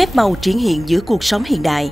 phép màu triển hiện giữa cuộc sống hiện đại.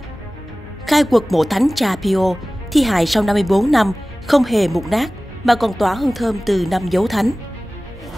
Khai quật mộ thánh Cha Pio, thi hài sau 54 năm, không hề mục nát mà còn tỏa hương thơm từ năm dấu thánh.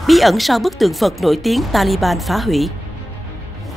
Bí ẩn sau bức tượng Phật nổi tiếng Taliban phá hủy.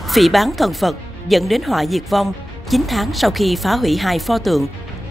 Phỉ bán thần Phật dẫn đến họa diệt vong 9 tháng sau khi phá hủy hai pho tượng,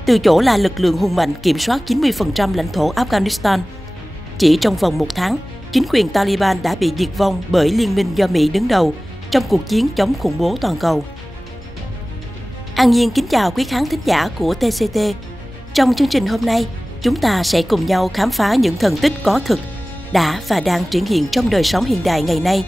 từ chỗ là lực lượng hùng mạnh kiểm soát 90% lãnh thổ Afghanistan. Chỉ trong vòng một tháng, chính quyền Taliban đã bị diệt vong bởi liên minh do Mỹ đứng đầu trong cuộc chiến chống khủng bố toàn cầu. An Nhiên kính chào quý khán thính giả của TCT. Trong chương trình hôm nay, chúng ta sẽ cùng nhau khám phá những thần tích có thực đã và đang triển hiện trong đời sống hiện đại ngày nay.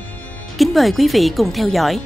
Kính mời quý vị cùng theo dõi.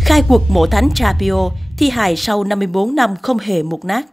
Khai quật mộ thánh Trapio, thi hài sau 54 năm không hề mục nát.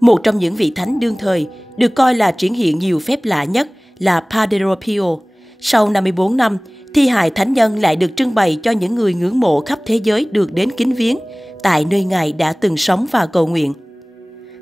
Một trong những vị thánh đương thời được coi là triển hiện nhiều phép lạ nhất là Padre Pio. Sau 54 năm, thi hài thánh nhân lại được trưng bày cho những người ngưỡng mộ khắp thế giới được đến kính viếng tại nơi ngài đã từng sống và cầu nguyện.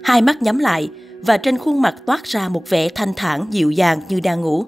Hai mắt nhắm lại và trên khuôn mặt toát ra một vẻ thanh thản dịu dàng như đang ngủ.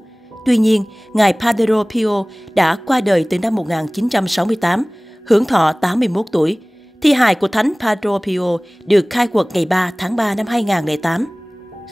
Tuy nhiên, ngài Padre Pio đã qua đời từ năm 1968, hưởng thọ 81 tuổi. Thi hài của Thánh Padre Pio được khai quật ngày 3 tháng 3 năm 2008.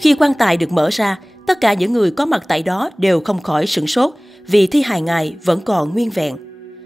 Khi quan tài được mở ra, tất cả những người có mặt tại đó đều không khỏi sửng sốt vì thi hài ngài vẫn còn nguyên vẹn.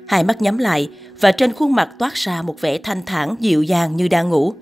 Hai mắt nhắm lại và trên khuôn mặt toát ra một vẻ thanh thản dịu dàng như đang ngủ.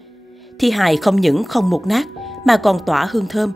Thi hài không những không mục nát mà còn tỏa hương thơm.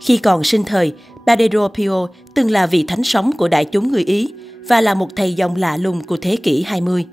Khi còn sinh thời, Padre Pio từng là vị thánh sống của đại chúng người Ý và là một thầy dòng lạ lùng của thế kỷ 20.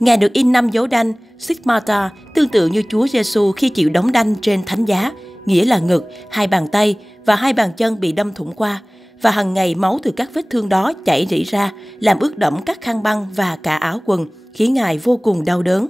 Ngài được in năm dấu đanh Sigmata tương tự như Chúa Giêsu khi chịu đóng đanh trên thánh giá, nghĩa là ngực, hai bàn tay và hai bàn chân bị đâm thủng qua, và hàng ngày máu từ các vết thương đó chảy rỉ ra, làm ướt đẫm các khăn băng và cả áo quần, khiến Ngài vô cùng đau đớn.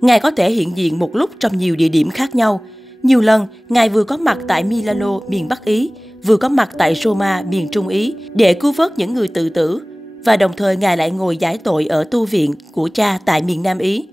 Ngài có thể hiện diện một lúc trong nhiều địa điểm khác nhau. Nhiều lần, Ngài vừa có mặt tại Milano, miền Bắc Ý, vừa có mặt tại Roma, miền Trung Ý, để cứu vớt những người tự tử, và đồng thời Ngài lại ngồi giải tội ở tu viện của cha tại miền Nam Ý.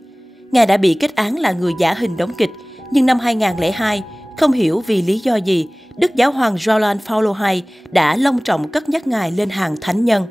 Ngài đã bị kết án là người giả hình đóng kịch, nhưng năm 2002, không hiểu vì lý do gì, Đức Giáo hoàng Roland Paulo II đã long trọng cất nhắc Ngài lên hàng thánh nhân.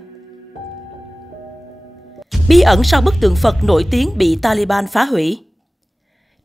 Bí ẩn sau bức tượng Phật nổi tiếng bị Taliban phá hủy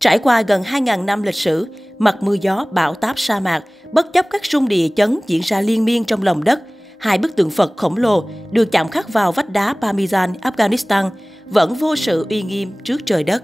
Trải qua gần 2.000 năm lịch sử, mặt mưa gió, bão táp sa mạc, bất chấp các rung địa chấn diễn ra liên miên trong lòng đất, hai bức tượng Phật khổng lồ được chạm khắc vào vách đá Parmesan, Afghanistan, vẫn vô sự uy nghiêm trước trời đất.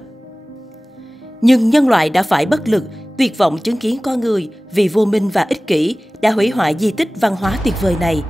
Nhưng nhân loại đã phải bất lực, tuyệt vọng chứng kiến con người vì vô minh và ích kỷ đã hủy hoại di tích văn hóa tuyệt vời này.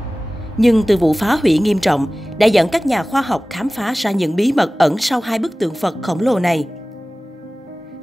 Nhưng từ vụ phá hủy nghiêm trọng đã dẫn các nhà khoa học khám phá ra những bí mật ẩn sau hai bức tượng Phật khổng lồ này.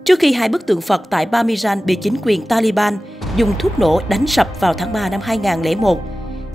Trước khi hai bức tượng Phật tại Parmesan bị chính quyền Taliban dùng thuốc nổ đánh sập vào tháng 3 năm 2001,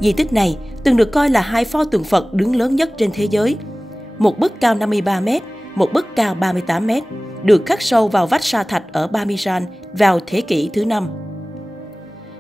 di tích này từng được coi là hai pho tượng Phật đứng lớn nhất trên thế giới. Một bức cao 53 m, một bức cao 38 m, được khắc sâu vào vách sa thạch ở Parmesan vào thế kỷ thứ năm.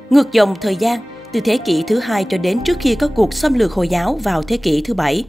Ngược dòng thời gian, từ thế kỷ thứ hai cho đến trước khi có cuộc xâm lược Hồi giáo vào thế kỷ thứ bảy,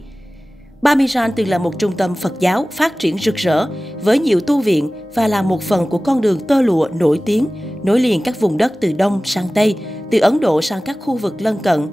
Parmesan từng là một trung tâm Phật giáo phát triển rực rỡ với nhiều tu viện và là một phần của con đường tơ lụa nổi tiếng nối liền các vùng đất từ Đông sang Tây, từ Ấn Độ sang các khu vực lân cận.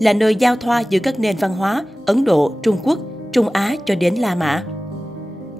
Là nơi giao thoa giữa các nền văn hóa Ấn Độ, Trung Quốc, Trung Á cho đến La Mã.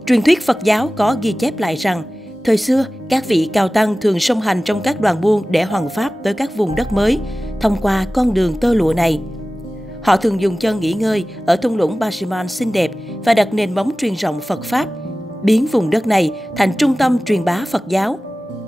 Truyền thuyết Phật giáo có ghi chép lại rằng, thời xưa các vị cao tăng thường song hành trong các đoàn buôn để hoàn pháp tới các vùng đất mới thông qua con đường tơ lụa này – Họ thường dùng chân nghỉ ngơi ở thung lũng Bashiman xinh đẹp và đặt nền móng truyền rộng Phật Pháp, biến vùng đất này thành trung tâm truyền bá Phật giáo.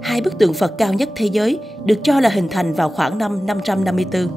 Hai bức tượng Phật cao nhất thế giới được cho là hình thành vào khoảng năm 554.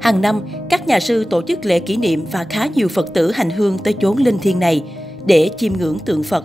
Hàng năm, các nhà sư tổ chức lễ kỷ niệm và khá nhiều Phật tử hành hương tới chốn linh thiêng này để chiêm ngưỡng tượng Phật.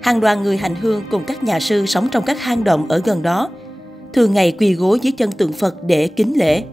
Hàng đoàn người hành hương cùng các nhà sư sống trong các hang động ở gần đó, thường ngày quỳ gối dưới chân tượng Phật để kính lễ.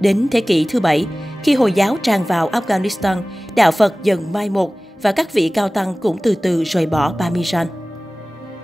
Đến thế kỷ thứ bảy, khi Hồi giáo tràn vào Afghanistan, đạo Phật dần mai một và các vị cao tăng cũng từ từ rời bỏ Parmesan.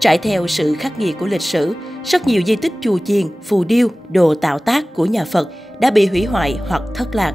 Trải theo sự khắc nghiệt của lịch sử, rất nhiều di tích chùa chiền, phù điêu, đồ tạo tác của nhà Phật đã bị hủy hoại hoặc thất lạc.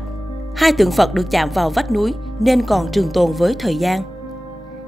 Hai tượng Phật được chạm vào vách núi nên còn trường tồn với thời gian.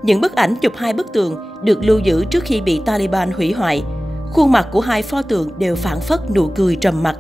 Những bức ảnh chụp hai bức tượng được lưu giữ trước khi bị Taliban hủy hoại. Khuôn mặt của hai pho tượng đều phản phất nụ cười trầm mặc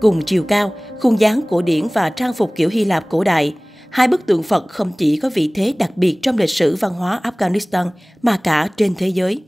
cùng chiều cao, khung dáng cổ điển và trang phục kiểu Hy Lạp cổ đại. hai bức tượng Phật không chỉ có vị thế đặc biệt trong lịch sử văn hóa Afghanistan mà cả trên thế giới.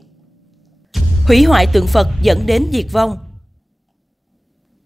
Hủy hoại tượng Phật dẫn đến diệt vong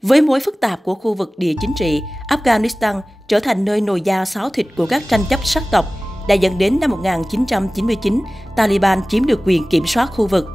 với mối phức tạp của khu vực địa chính trị, Afghanistan trở thành nơi nồi da sáo thịt của các tranh chấp sắc tộc, đã dẫn đến năm 1999, Taliban chiếm được quyền kiểm soát khu vực.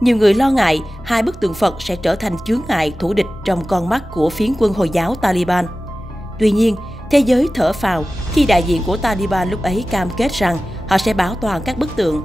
Nhiều người lo ngại hai bức tượng Phật sẽ trở thành chướng ngại thủ địch trong con mắt của phiến quân Hồi giáo Taliban. Tuy nhiên, thế giới thở phào khi đại diện của Taliban lúc ấy cam kết rằng họ sẽ bảo toàn các bức tượng.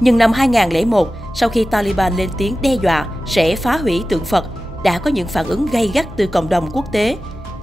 Nhưng năm 2001, sau khi Taliban lên tiếng đe dọa sẽ phá hủy tượng Phật, đã có những phản ứng gay gắt từ cộng đồng quốc tế.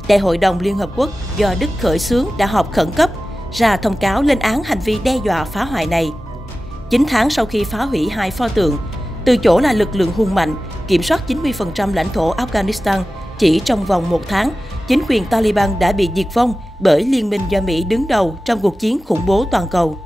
Đại hội đồng Liên Hợp Quốc do Đức khởi xướng đã họp khẩn cấp, ra thông cáo lên án hành vi đe dọa phá hoại này. 9 tháng sau khi phá hủy hai pho tượng, từ chỗ là lực lượng hùng mạnh, kiểm soát 90% lãnh thổ Afghanistan, chỉ trong vòng một tháng, chính quyền Taliban đã bị diệt vong bởi liên minh do Mỹ đứng đầu trong cuộc chiến khủng bố toàn cầu.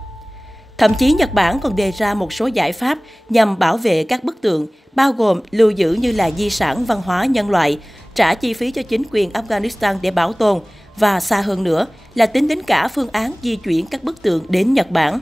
Thậm chí Nhật Bản còn đề ra một số giải pháp nhằm bảo vệ các bức tượng, bao gồm lưu giữ như là di sản văn hóa nhân loại, trả chi phí cho chính quyền Afghanistan để bảo tồn và xa hơn nữa là tính đến cả phương án di chuyển các bức tượng đến Nhật Bản.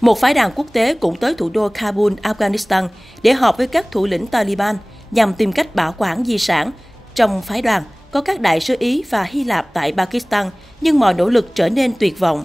Một phái đoàn quốc tế cũng tới thủ đô Kabul, Afghanistan để họp với các thủ lĩnh Taliban nhằm tìm cách bảo quản di sản. Trong phái đoàn có các đại sứ Ý và Hy Lạp tại Pakistan, nhưng mọi nỗ lực trở nên tuyệt vọng.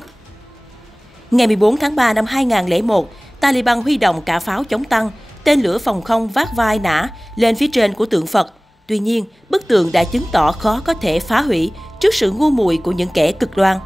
Ngày 14 tháng 3 năm 2001, Taliban huy động cả pháo chống tăng, tên lửa phòng không vác vai nã lên phía trên của tượng Phật. Tuy nhiên, bức tường đã chứng tỏ khó có thể phá hủy trước sự ngu muội của những kẻ cực đoan.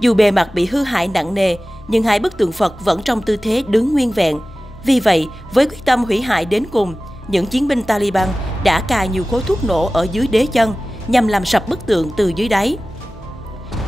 Dù bề mặt bị hư hại nặng nề, nhưng hai bức tượng Phật vẫn trong tư thế đứng nguyên vẹn. Vì vậy, với quyết tâm hủy hại đến cùng, những chiến binh Taliban đã cài nhiều khối thuốc nổ ở dưới đế chân nhằm làm sập bức tượng từ dưới đáy.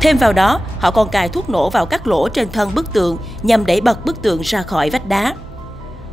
Thêm vào đó, họ còn cài thuốc nổ vào các lỗ trên thân bức tượng nhằm đẩy bật bức tượng ra khỏi vách đá.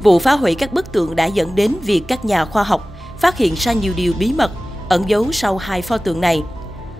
Vụ phá hủy các bức tượng đã dẫn đến việc các nhà khoa học phát hiện ra nhiều điều bí mật ẩn giấu sau hai pho tượng này.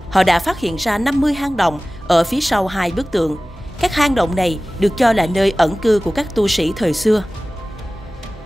Họ đã phát hiện ra 50 hang động ở phía sau hai bức tượng. Các hang động này được cho là nơi ẩn cư của các tu sĩ thời xưa.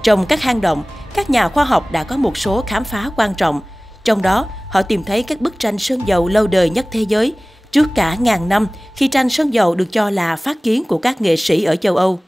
Trong các hang động, các nhà khoa học đã có một số khám phá quan trọng. Trong đó, họ tìm thấy các bức tranh sơn dầu lâu đời nhất thế giới trước cả ngàn năm khi tranh sơn dầu được cho là phát kiến của các nghệ sĩ ở châu Âu.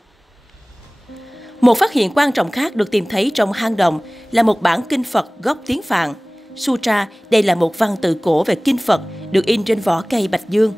Một phát hiện quan trọng khác được tìm thấy trong hang động là một bản kinh Phật gốc tiếng Phạn. Sutra, đây là một văn tự cổ về kinh Phật được in trên vỏ cây bạch dương.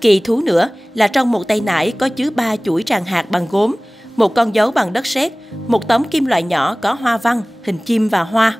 Kỳ thú nữa là trong một tay nải có chứa ba chuỗi tràng hạt bằng gốm, một con dấu bằng đất sét, một tấm kim loại nhỏ có hoa văn, hình chim và hoa.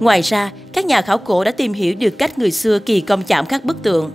Ngoài ra, các nhà khảo cổ đã tìm hiểu được cách người xưa kỳ công chạm các bức tượng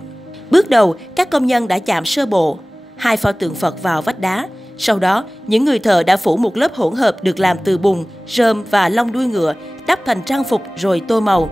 Bước đầu, các công nhân đã chạm sơ bộ hai pho tượng Phật vào vách đá. Sau đó, những người thợ đã phủ một lớp hỗn hợp được làm từ bùn, rơm và lông đuôi ngựa, đắp thành trang phục rồi tô màu.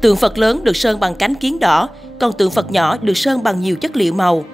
Tượng Phật lớn được sơn bằng cánh kiến đỏ, còn tượng Phật nhỏ được sơn bằng nhiều chất liệu màu.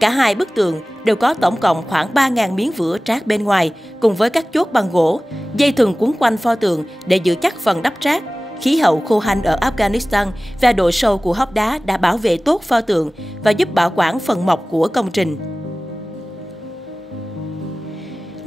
Cả hai bức tượng đều có tổng cộng khoảng 3.000 miếng vữa trát bên ngoài, cùng với các chốt bằng gỗ, dây thừng quấn quanh pho tượng để giữ chắc phần đắp trát Khí hậu khô hanh ở Afghanistan và độ sâu của hốc đá đã bảo vệ tốt pho tượng và giúp bảo quản phần mộc của công trình.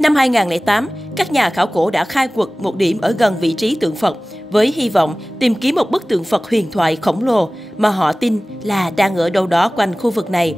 Năm 2008, các nhà khảo cổ đã khai quật một điểm ở gần vị trí tượng Phật với hy vọng tìm kiếm một bức tượng Phật huyền thoại khổng lồ mà họ tin là đang ở đâu đó quanh khu vực này.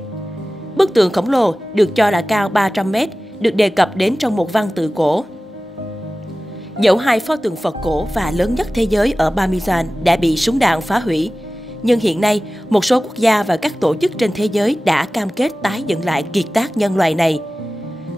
Bức tượng khổng lồ được cho là cao 300 mét, được đề cập đến trong một văn tự cổ. Dẫu hai pho tượng Phật cổ và lớn nhất thế giới ở Parmesan đã bị súng đạn phá hủy, nhưng hiện nay một số quốc gia và các tổ chức trên thế giới đã cam kết tái dựng lại kiệt tác nhân loại này.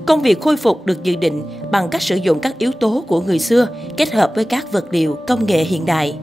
Công việc khôi phục được dự định bằng cách sử dụng các yếu tố của người xưa kết hợp với các vật liệu công nghệ hiện đại.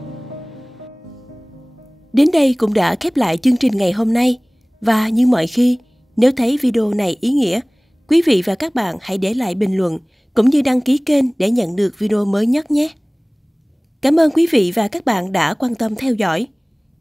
Đến đây cũng đã khép lại chương trình ngày hôm nay. Và như mọi khi, nếu thấy video này ý nghĩa, quý vị và các bạn hãy để lại bình luận cũng như đăng ký kênh để nhận được video mới nhất nhé. Cảm ơn quý vị và các bạn đã quan tâm theo dõi.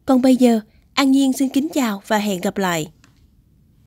Còn bây giờ, An Nhiên xin kính chào và hẹn gặp lại.